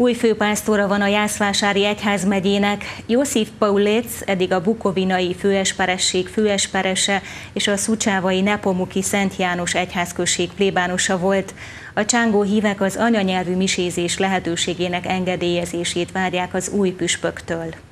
Új főpásztora van a Jászvásári Egyházmegyének. József Pauléc eddig a bukovinai főesperesség főesperese és a szucsávai Nepomuki Szent János egyházközség plébánosa volt. A csángó hívek az anyanyelvű misézés lehetőségének engedélyezését várják az új püspöktől.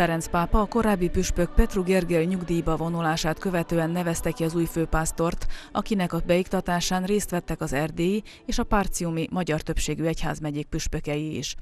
Ferenc pápa a korábbi püspök Petru Gergely nyugdíjba vonulását követően nevezte ki az új főpásztort, akinek a beiktatásán részt vettek az erdélyi és a párciumi magyar többségű egyházmegyék püspökei is.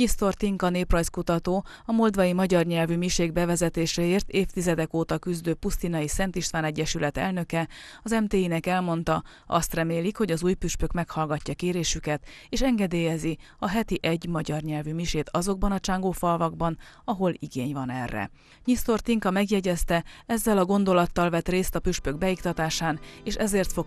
Nyisztor Tinka néprajzkutató, a moldvai magyar nyelvű miség bevezetéséért évtizedek óta küzdő Pusztinai Szent István Egyesület elnöke az MTI-nek elmondta, azt remélik, hogy az új püspök meghallgatja kérésüket, és engedélyezi a heti egy magyar nyelvű misét azokban a csángó falvakban, ahol igény van erre. Nyisztor Tinka megjegyezte, ezzel a gondolattal vett részt a püspök beiktatásán, és ezért fog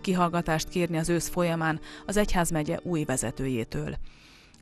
kihallgatást kérni az ősz folyamán az egyházmegye új vezetőjétől.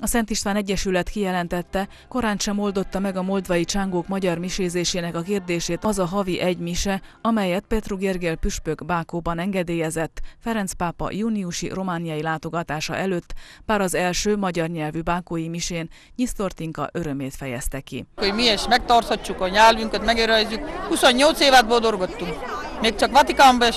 A Szent István Egyesület kijelentette, korán sem oldotta meg a moldvai csángók magyar misézésének a kérdését az a havi egy mise, amelyet Petru Gergel püspök Bákóban engedélyezett Ferenc pápa júniusi romániai látogatása előtt, pár az első magyar nyelvű bákói misén Nyisztortinka örömét fejezte ki. Hogy mi is megtarthatjuk a nyelvünket, megérőzzük. 28 évet boldorgottunk. Még csak Vatikánban is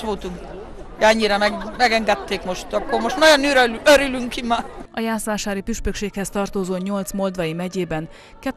voltunk. Annyira meg, megengedték most, akkor most nagyon örülünk ki már. A Jászvásári püspökséghez tartozó 8 moldvai megyében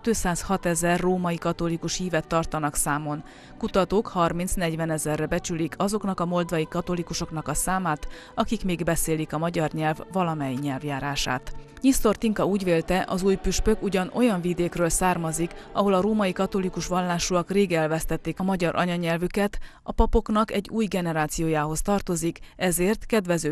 206 ezer római katolikus hívet tartanak számon. Kutatók 30-40 ezerre becsülik azoknak a moldvai katolikusoknak a számát, akik még beszélik a magyar nyelv valamely nyelvjárását. Nyisztor Tinka úgy vélte, az új püspök ugyan olyan vidékről származik, ahol a római katolikus vallásúak rég elvesztették a magyar anyanyelvüket, a papoknak egy új generációjához tartozik, ezért kedvező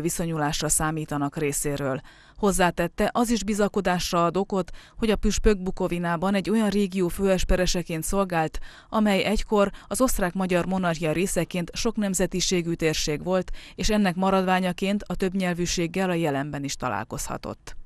viszonyulásra számítanak részéről. Hozzátette, az is bizakodásra ad okot, hogy a püspök Bukovinában egy olyan régió főespereseként szolgált, amely egykor az osztrák-magyar monarchia részeként sok nemzetiségű térség volt, és ennek maradványaként a többnyelvűséggel a jelenben is találkozhatott.